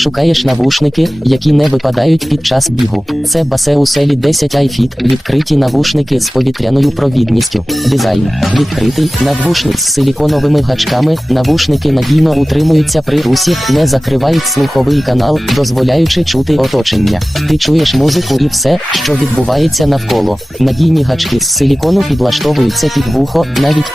Шукаєш навушники, які не випадають під час бігу. Це Басеуселі 10 iFit, відкриті навушники з повітряною провідністю. Дизайн відкритий навушник з силіконовими гачками. Навушники надійно утримуються при русі, не закривають слуховий канал, дозволяючи чути оточення. Ти чуєш музику і все, що відбувається навколо. Надійні гачки з силікону підлаштовуються під вухо, навіть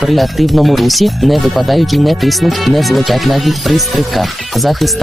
при активному русі, не випадають і не тиснуть, не злетять навіть при стрибках. Захист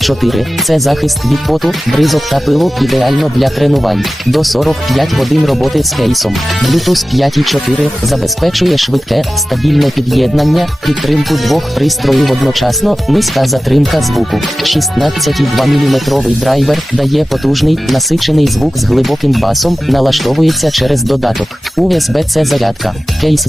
IP54 – це захист від поту, бризок та пилу, ідеально для тренувань. До 45 годин роботи з кейсом. Bluetooth 5.4 забезпечує швидке, стабільне під'єднання, підтримку двох пристроїв одночасно, низька затримка звуку. 16,2 мм драйвер дає потужний, насичений звук з глибоким басом, налаштовується через додаток. USB-C зарядка. Кейс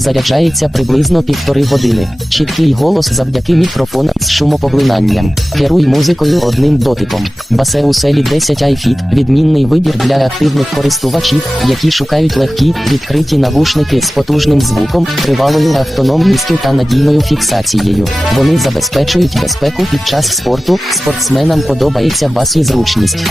заряджається приблизно півтори години. Чіткий голос завдяки мікрофонам з шумопоглинанням. Керуй музикою одним дотиком. Басеуселі 10 iFit – відмінний вибір для активних користувачів, які шукають легкі, відкриті навушники з потужним звуком, тривалою автономністю та надійною фіксацією. Вони забезпечують безпеку під час спорту. Спортсменам подобається бас і зручність.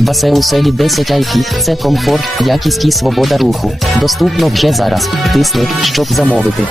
Басеуселі 10 iFit – це комфорт, якість і свобода руху. Доступно вже зараз. Тисни, щоб замовити.